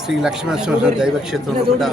శ్రీ లక్ష్మీనరసింహ దైవక్షేత్రంలో కూడా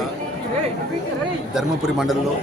ధర్మపురి మండలంలో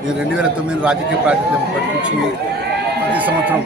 నేను రెండు వేల తొమ్మిది రాజకీయ ప్రాతినిధ్యం పట్టించి ప్రతి సంవత్సరం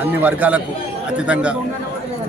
అన్ని వర్గాలకు అతీతంగా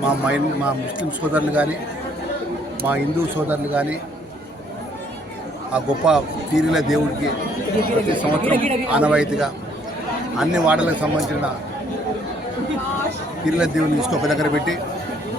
మా మైన్ మా ముస్లిం సోదరులు కానీ మా హిందూ సోదరులు కానీ ఆ గొప్ప తీరిల దేవుడికి ప్రతి సంవత్సరం ఆనవాయితీగా అన్ని వాడలకు సంబంధించిన పీర్ల దేవుని తీసుకు ఒక దగ్గర పెట్టి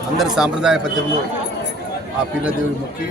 అందరి సాంప్రదాయ పద్యంలో ఆ పిల్ల దేవుడి మొక్కి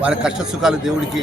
వారి కష్ట సుఖాలు దేవుడికి.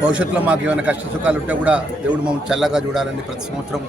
భవిష్యత్తులో మాకు ఏమైనా కష్ట సుఖాలు ఉంటే కూడా దేవుడు మమ్మల్ని చల్లగా చూడాలని ప్రతి సంవత్సరం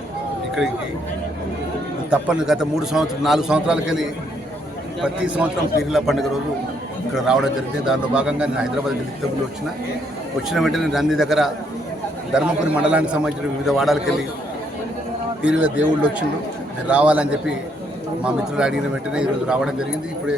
ఇక్కడికి. తప్పని గత మూడు సంవత్సరం నాలుగు సంవత్సరాలకెళ్ళి ప్రతి సంవత్సరం పీర్ల పండుగ రోజు ఇక్కడ రావడం జరిగింది. దానిలో భాగంగా నేను హైదరాబాద్ నిత్యంలో వచ్చిన. వచ్చిన వెంటనే నంది దగ్గర ధర్మపురి మండలానికి సంబంధించిన వివిధ వాడాలకు వెళ్ళి పీరుల దేవుళ్ళు వచ్చిండు మీరు రావాలని చెప్పి మా మిత్రులు అడిగిన వెంటనే ఈరోజు రావడం జరిగింది. ఇప్పుడే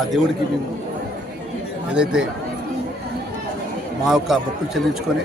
ఆ దేవుడికి మేము ఏదైతే మా యొక్క భక్తులు చెల్లించుకొని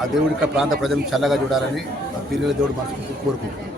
ఆ దేవుడి ప్రాంత ప్రజలను చల్లగా చూడాలని ఆ పీరియల దేవుడు మనసు కోరుకుంటున్నాం.